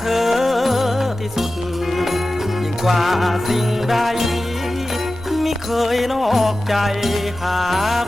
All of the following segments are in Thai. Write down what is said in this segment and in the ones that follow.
เธอที่สุด ยิ่งกว่าสิ่งใดไม่เคยนอกใจหา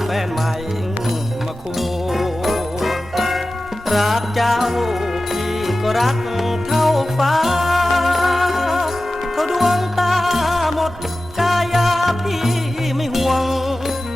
แฟนใหม่มาคู่ รักเจ้าพี่ก็รักเท่าฟ้า เท่าดวงตาหมดกายาพี่ไม่ห่วง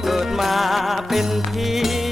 เกิดมาเป็นพี่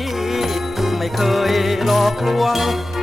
ไม่เคยหลอกลวง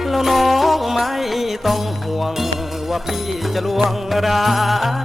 แล้วน้องไม่ต้องห่วง ว่าพี่จะลวงรั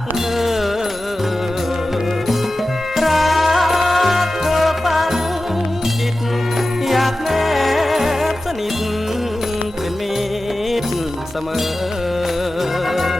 กเธอรักเธอฝันจิต อยากแนบสนิทเป็นมิตรเสมอ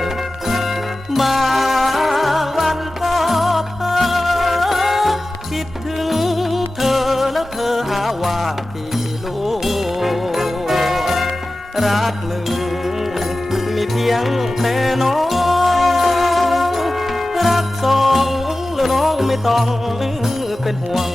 เธอหาว่าพี่รู้รักหนึ่ง มีเพียงแต่น้อง รักสองแล้วน้องไม่ต้องเป็นห่วง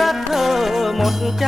รักเธอหมดใจ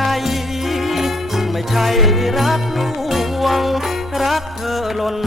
ไม่ใช่รักลวง รักเธอล้น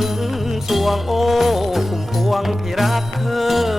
สวงโอ้คุ้มพวงที่รักเธอ